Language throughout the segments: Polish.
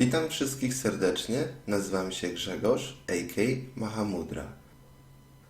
Witam wszystkich serdecznie, nazywam się Grzegorz, a.k. Mahamudra.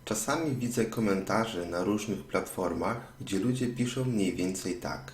Czasami widzę komentarze na różnych platformach, gdzie ludzie piszą mniej więcej tak.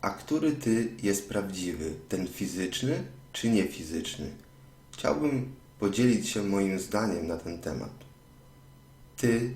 A który ty jest prawdziwy, ten fizyczny czy niefizyczny? Chciałbym podzielić się moim zdaniem na ten temat. Ty,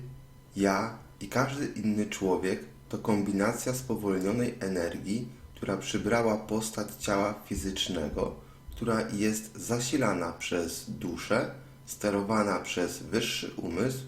ja i każdy inny człowiek to kombinacja spowolnionej energii, która przybrała postać ciała fizycznego, która jest zasilana przez duszę, sterowana przez wyższy umysł,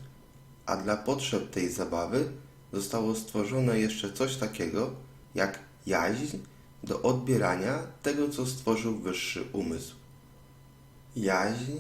a dla potrzeb tej zabawy zostało stworzone jeszcze coś takiego jak jaźń do odbierania tego, co stworzył wyższy umysł. Jaźń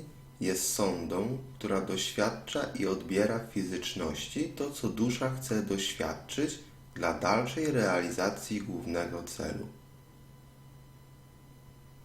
jest sondą, która doświadcza i odbiera fizyczności to, co dusza chce doświadczyć dla dalszej realizacji głównego celu.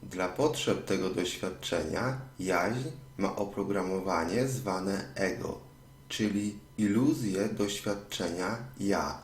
Dla potrzeb tego doświadczenia jaźń ma oprogramowanie zwane ego, czyli iluzję doświadczenia ja,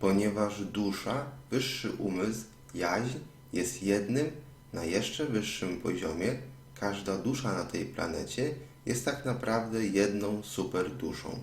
ponieważ dusza, wyższy umysł, jaźń jest jednym na jeszcze wyższym poziomie, każda dusza na tej planecie jest tak naprawdę jedną super duszą.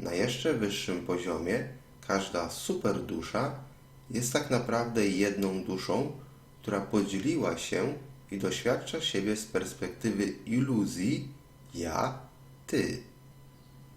Na jeszcze wyższym poziomie każda super dusza jest tak naprawdę jedną duszą, która podzieliła się i doświadcza siebie z perspektywy iluzji ja, ty.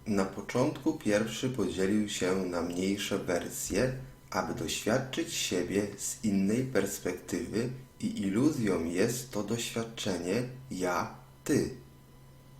Na początku pierwszy podzielił się na mniejsze wersje, aby doświadczyć siebie z innej perspektywy i iluzją jest to doświadczenie ja, ty.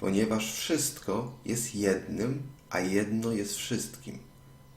Ponieważ wszystko jest jednym, a jedno jest wszystkim.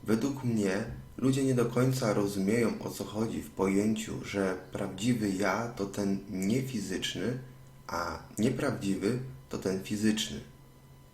Według mnie ludzie nie do końca rozumieją o co chodzi w pojęciu, że prawdziwy ja to ten niefizyczny, a nieprawdziwy to ten fizyczny.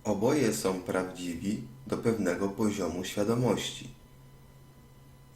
Oboje są prawdziwi do pewnego poziomu świadomości.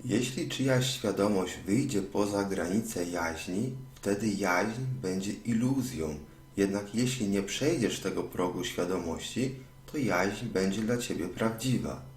Jeśli czyjaś świadomość wyjdzie poza granice jaźni, wtedy jaźń będzie iluzją. Jednak jeśli nie przejdziesz tego progu świadomości, to jaźń będzie dla ciebie prawdziwa.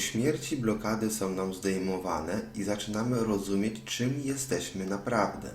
Śmierci blokady są nam zdejmowane i zaczynamy rozumieć, czym jesteśmy naprawdę.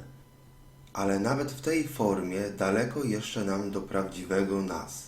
Ale nawet w tej formie daleko jeszcze nam do prawdziwego nas.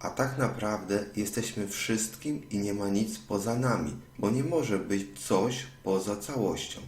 A tak naprawdę jesteśmy wszystkim i nie ma nic poza nami, bo nie może być coś poza całością.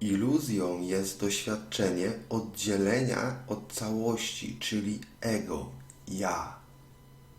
Iluzją jest doświadczenie oddzielenia od całości, czyli ego, ja.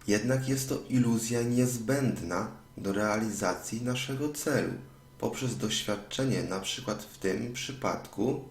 Jednak jest to iluzja niezbędna do realizacji naszego celu poprzez doświadczenie, przykład w tym przypadku,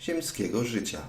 ziemskiego życia.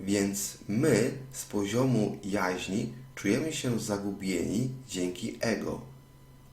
Więc my z poziomu jaźni czujemy się zagubieni dzięki ego,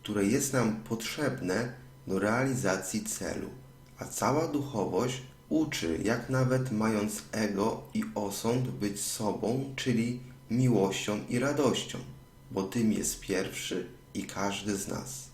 które jest nam potrzebne do realizacji celu, a cała duchowość uczy, jak nawet mając ego i osąd być sobą, czyli miłością i radością, bo tym jest pierwszy i każdy z nas.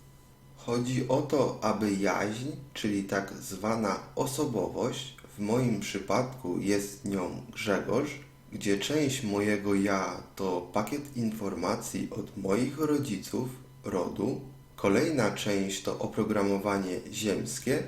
Chodzi o to, aby jaźń, czyli tak zwana osobowość, w moim przypadku jest nią Grzegorz, gdzie część mojego ja to pakiet informacji od moich rodziców, rodu, kolejna część to oprogramowanie ziemskie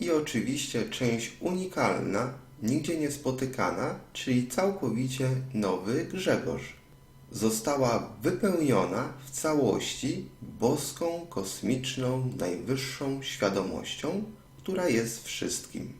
i oczywiście część unikalna, nigdzie nie spotykana, czyli całkowicie nowy Grzegorz. Została wypełniona w całości boską, kosmiczną, najwyższą świadomością, która jest wszystkim.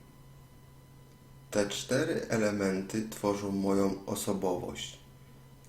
Te cztery elementy tworzą moją osobowość.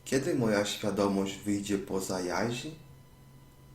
Kiedy moja świadomość wyjdzie poza jaźń,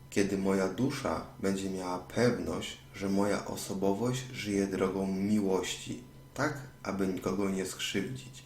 kiedy moja dusza będzie miała pewność, że moja osobowość żyje drogą miłości, tak aby nikogo nie skrzywdzić,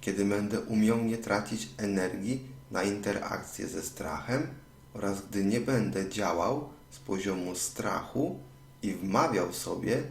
kiedy będę umiał nie tracić energii na interakcję ze strachem oraz gdy nie będę działał z poziomu strachu i wmawiał sobie,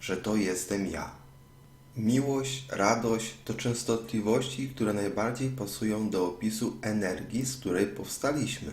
że to jestem ja. Miłość, radość to częstotliwości, które najbardziej pasują do opisu energii, z której powstaliśmy.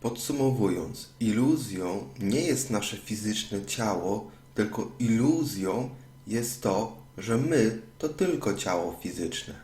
Podsumowując, iluzją nie jest nasze fizyczne ciało, tylko iluzją jest to, że my to tylko ciało fizyczne.